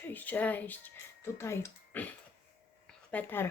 Cześć, cześć. Tutaj Peter.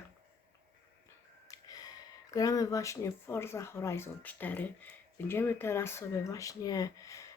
Gramy właśnie Forza Horizon 4. Będziemy teraz sobie właśnie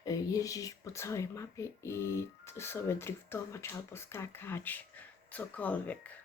y, jeździć po całej mapie i sobie driftować albo skakać, cokolwiek.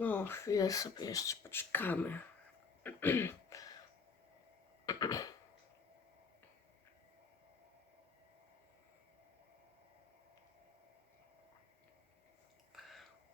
No, chwilę sobie jeszcze poczekamy.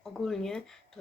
Ogólnie to,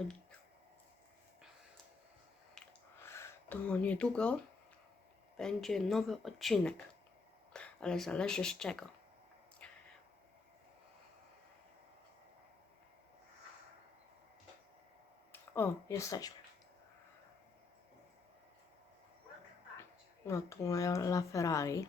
to niedługo będzie nowy odcinek, ale zależy z czego. O, jesteśmy. No tu La Ferrari.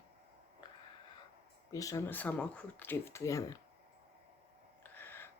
Bierzemy samochód, driftujemy.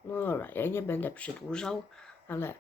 No dobra, ja nie będę przedłużał, ale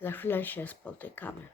za chwilę się spotykamy.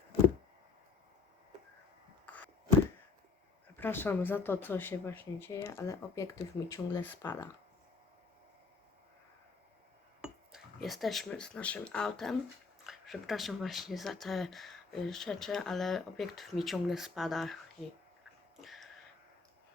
Przepraszam za to, co się właśnie dzieje, ale obiektyw mi ciągle spada. Jesteśmy z naszym autem. Przepraszam właśnie za te y, rzeczy, ale obiektyw mi ciągle spada i...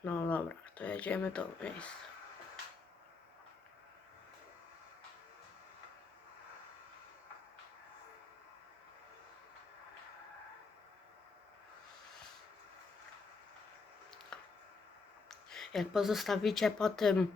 No dobra, to jedziemy do miejsca. Jak pozostawicie po tym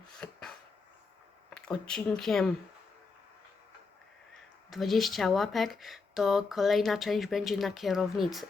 odcinkiem 20 łapek, to kolejna część będzie na kierownicy.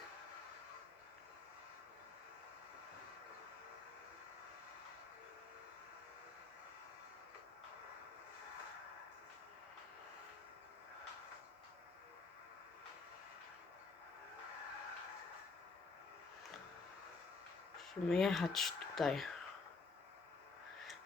Musimy jechać tutaj.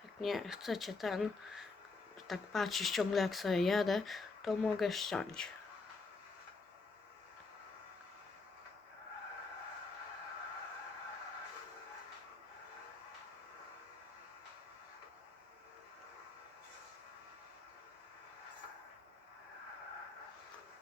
Jak nie chcecie ten, tak patrzeć ciągle jak sobie jadę, to mogę ściąć.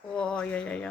Ojej,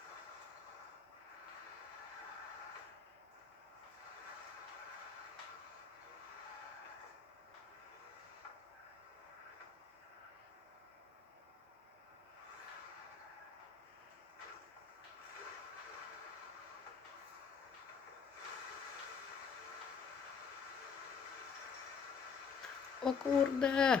O kurde.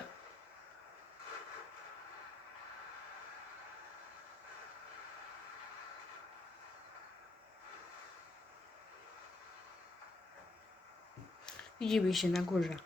Widzimy się na górze.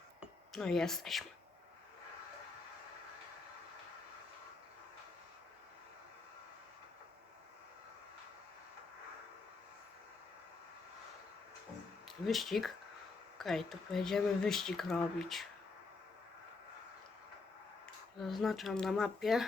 No jesteśmy. Wyścig. Okej, to pojedziemy wyścig robić. Zaznaczam na mapie,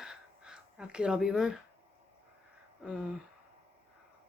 jaki robimy. Y,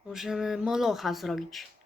Możemy molocha zrobić.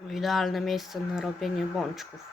Idealne miejsce na robienie bączków.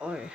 Oj.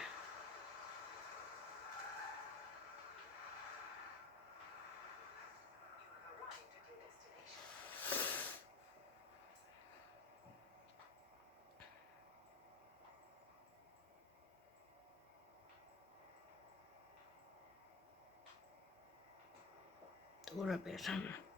Które bierzemy?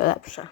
To lepsze.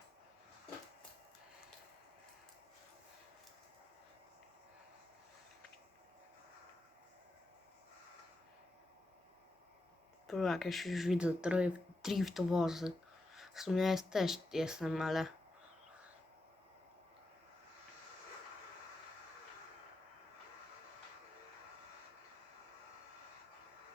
Tu jakieś już widzę drift, driftwozy. W sumie jest też jestem, ale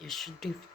jeszcze drift.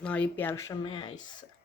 No i pierwsze miejsce.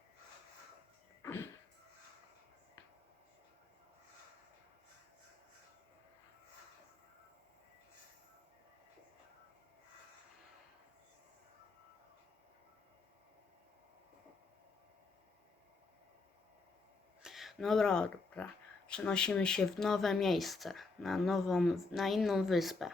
Dobra, dobra. Przenosimy się w nowe miejsce, na nową, na inną wyspę.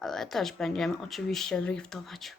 Ale też będziemy oczywiście driftować.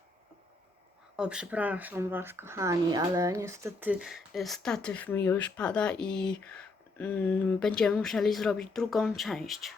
O, przepraszam Was, kochani, ale niestety y, statyw mi już pada i mm, będziemy musieli zrobić drugą część.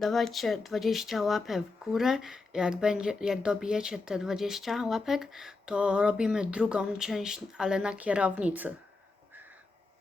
Dawajcie 20 łapek w górę. Jak, będzie, jak dobijecie te 20 łapek, to robimy drugą część, ale na kierownicy.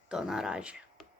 To na razie.